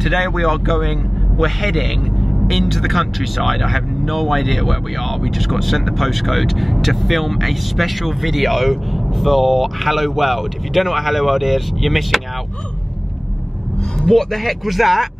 Today we are going, we're heading into the countryside. I have no idea where we are. We just got sent the postcode to film a special video for Hello World. If you don't know what Hello World is, you're missing out. what the heck was that?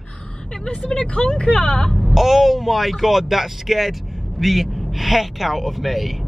It must have been a conker. Oh my god, that scared the heck out of me.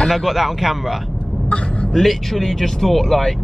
And I got that on camera. Literally just thought like,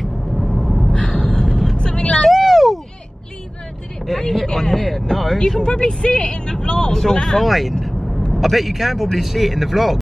Something like Woo! Did it leave a, did it it hit it? on here. No. You can probably see it in the vlog. It's all Look. fine. I bet you can probably see it in the vlog.